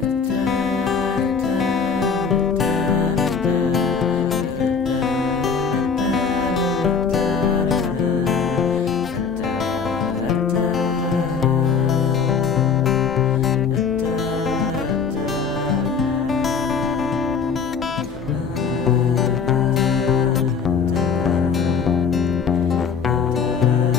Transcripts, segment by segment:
Thank uh,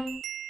Música